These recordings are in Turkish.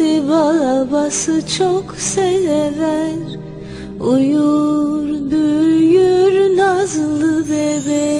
Annesi babası çok sever. Uyur büyür nazlı bebek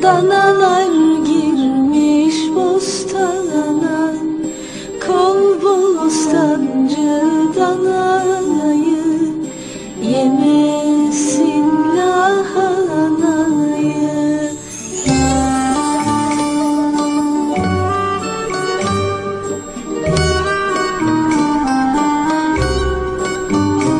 哒啦啦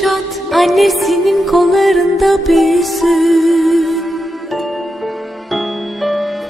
Kürşat annesinin kollarında büyüsün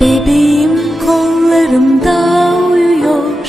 Bebeğim kollarımda uyuyor.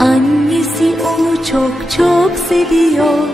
Annesi onu çok çok seviyor.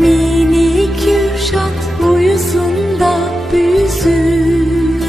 Minik Kürşat uyusun da büyüsün.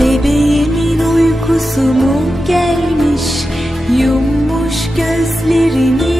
Bebeğimin uykusu mu gelmiş? Yummuş gözlerini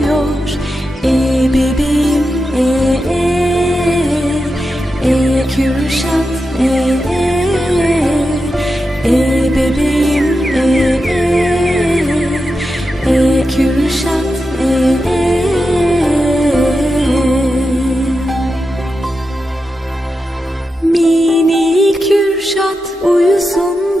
Mini Kürşat uyusun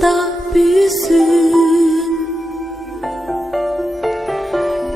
büyüsün.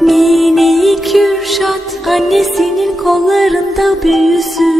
Mini Kürşat annesinin kollarında büyüsün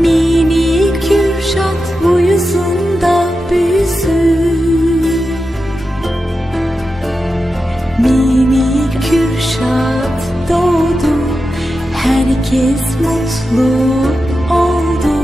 Mini Kürşat uyusun da büyüsün. Minik Kürşat doğdu Herkes mutlu oldu.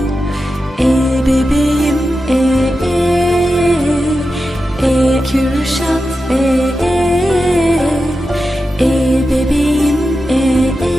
E bebeğim e e e Kürşat e e e bebeğim e e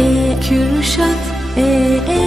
e Kürşat eh, eh.